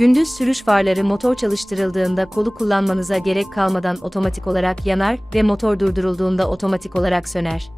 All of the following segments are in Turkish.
Gündüz sürüş farları motor çalıştırıldığında kolu kullanmanıza gerek kalmadan otomatik olarak yanar ve motor durdurulduğunda otomatik olarak söner.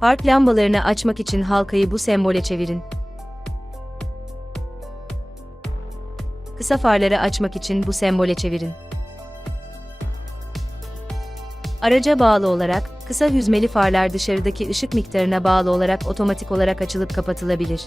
Park lambalarını açmak için halkayı bu sembole çevirin. Kısa farları açmak için bu sembole çevirin. Araca bağlı olarak, kısa hüzmeli farlar dışarıdaki ışık miktarına bağlı olarak otomatik olarak açılıp kapatılabilir.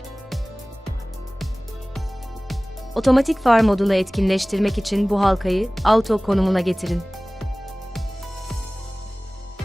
Otomatik far modunu etkinleştirmek için bu halkayı auto konumuna getirin.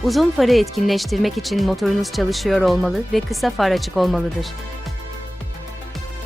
Uzun farı etkinleştirmek için motorunuz çalışıyor olmalı ve kısa far açık olmalıdır.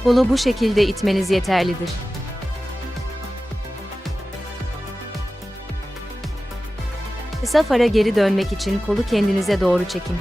Kolu bu şekilde itmeniz yeterlidir. Kısa fara geri dönmek için kolu kendinize doğru çekin.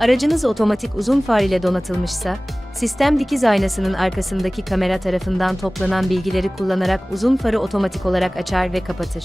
Aracınız otomatik uzun far ile donatılmışsa, sistem dikiz aynasının arkasındaki kamera tarafından toplanan bilgileri kullanarak uzun farı otomatik olarak açar ve kapatır.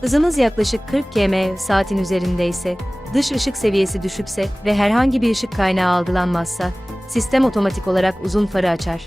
Hızınız yaklaşık 40 km saatin üzerindeyse, dış ışık seviyesi düşükse ve herhangi bir ışık kaynağı algılanmazsa, sistem otomatik olarak uzun farı açar.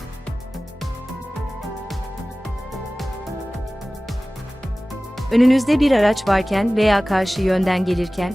Önünüzde bir araç varken veya karşı yönden gelirken,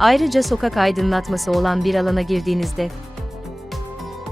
Ayrıca sokak aydınlatması olan bir alana girdiğinizde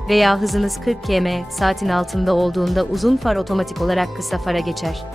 veya hızınız 40 km saatin altında olduğunda uzun far otomatik olarak kısa fara geçer.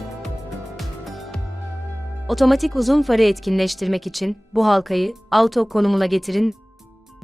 Otomatik uzun farı etkinleştirmek için bu halkayı auto konumuna getirin.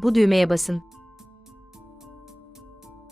Bu düğmeye basın.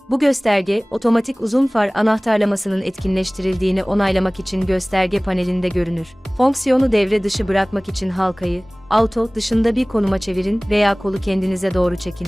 Bu gösterge, otomatik uzun far anahtarlamasının etkinleştirildiğini onaylamak için gösterge panelinde görünür. Fonksiyonu devre dışı bırakmak için halkayı, auto dışında bir konuma çevirin veya kolu kendinize doğru çekin.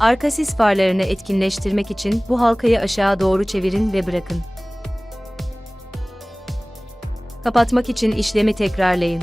Arka sis farlarını etkinleştirmek için bu halkayı aşağı doğru çevirin ve bırakın. Kapatmak için işlemi tekrarlayın.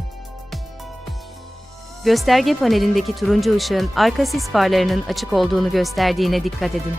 Gösterge panelindeki turuncu ışığın arka sis farlarının açık olduğunu gösterdiğine dikkat edin.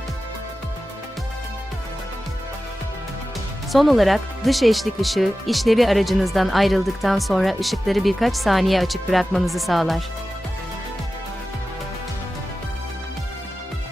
Son olarak, dış eşlik ışığı, işlevi aracınızdan ayrıldıktan sonra ışıkları birkaç saniye açık bırakmanızı sağlar.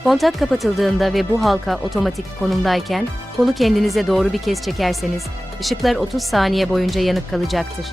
Kontak kapatıldığında ve bu halka otomatik konumdayken, kolu kendinize doğru bir kez çekerseniz, ışıklar 30 saniye boyunca yanık kalacaktır.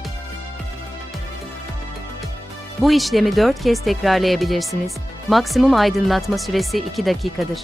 Bu işlemi 4 kez tekrarlayabilirsiniz. Maksimum aydınlatma süresi 2 dakikadır.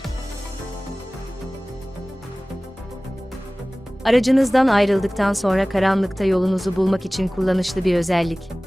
Aracınızdan ayrıldıktan sonra karanlıkta yolunuzu bulmak için kullanışlı bir özellik.